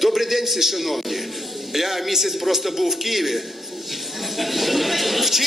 Добрий день, всі шановні. Я місяць просто був в Києві.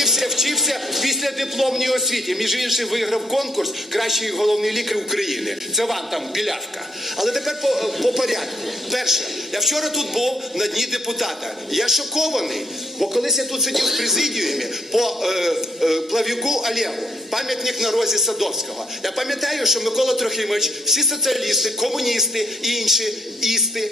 Вчився, вчився після дипломній освіті. Між іншим виграв конкурс Кращий головний лікар України. Це вам там білявка. Але тепер по, по порядку. Перше, я вчора тут був на дні депутата. Я шокований, бо колись я тут сидів в президіумі по е, е, плавіку Олегу, пам'ятник на розі Садовського. Я пам'ятаю, що Микола Трохимович, всі соціалісти, комуністи і інші істи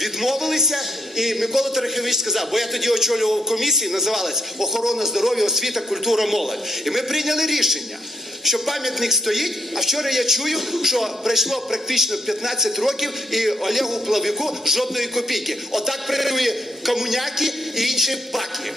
відмовилися. І Микола Трохимович сказав, бо я тоді очолював комісію, називалась охорона здоров'я, освіта, культура, молодь. І ми прийняли рішення. Що пам'ятник стоїть, а вчора я чую, що пройшло практично 15 років і Олегу Плавіку жодної копійки. Отак прервує комуняки і інші баки.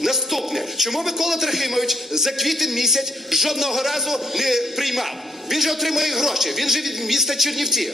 Наступне, чому Микола Трохимович за квітень місяць жодного разу не приймав? Він же отримує гроші, він же від міста Чернівці.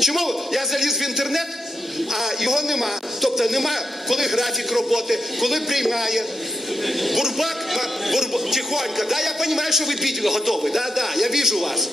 Чому я заліз в інтернет, а його нема? Тобто нема, коли графік роботи, коли приймає. Бурбак, бурбак, тихонько, да, я розумію, що ви піть готові, да, да, я вижу вас.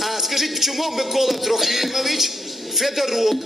А скажіть, чому Микола Трохимович Федорук,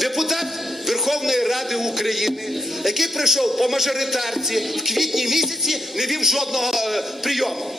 депутат Верховної Ради України, який прийшов по мажоритарці в квітні місяці, не вів жодного е, прийому?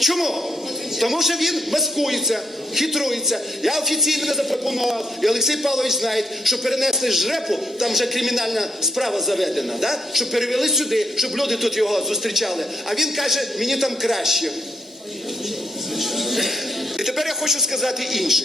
Чому? Тому що він маскується, хитрується. Я офіційно запропонував, і Олексій Павлович знає, що перенесли жрепу, там вже кримінальна справа заведена, да? щоб перевели сюди, щоб люди тут його зустрічали. А він каже, мені там краще. І тепер я хочу сказати інше.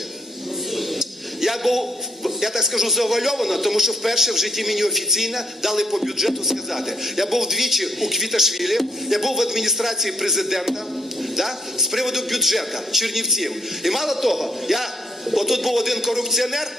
Я був, я так скажу, завальовано, тому що вперше в житті мені офіційно дали по бюджету сказати. Я був двічі у Квіташвілі, я був в адміністрації президента да, з приводу бюджету Чернівців. І мало того, я отут був один корупціонер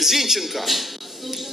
Зінченка.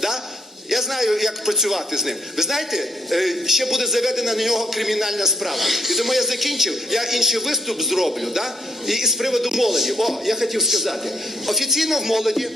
Да? Я знаю, як працювати з ним. Ви знаєте, е, ще буде заведена на нього кримінальна справа. І тому я закінчив, я інший виступ зроблю. Да? І, і з приводу молоді. О, я хотів сказати. Офіційно в молоді,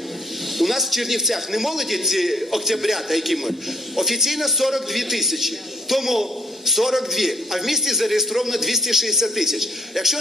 у нас в Чернівцях не молоді ці октябрята, які ми. Офіційно 42 тисячі. Тому 42, а в місті зареєстровано 260 тисяч. Якщо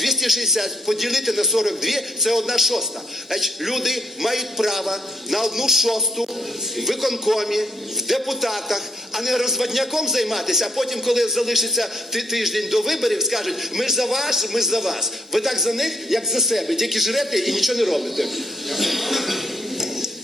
260 поділити на 42, це одна шоста. Значить, люди мають право на одну шосту в виконкомі, в депутатах, а не розводняком займатися, а потім, коли залишиться тиждень до виборів, скажуть, ми ж за вас, ми ж за вас. Ви так за них, як за себе, тільки жрете і нічого не робите.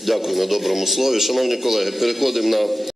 Дякую на доброму слові. Шановні колеги, переходимо на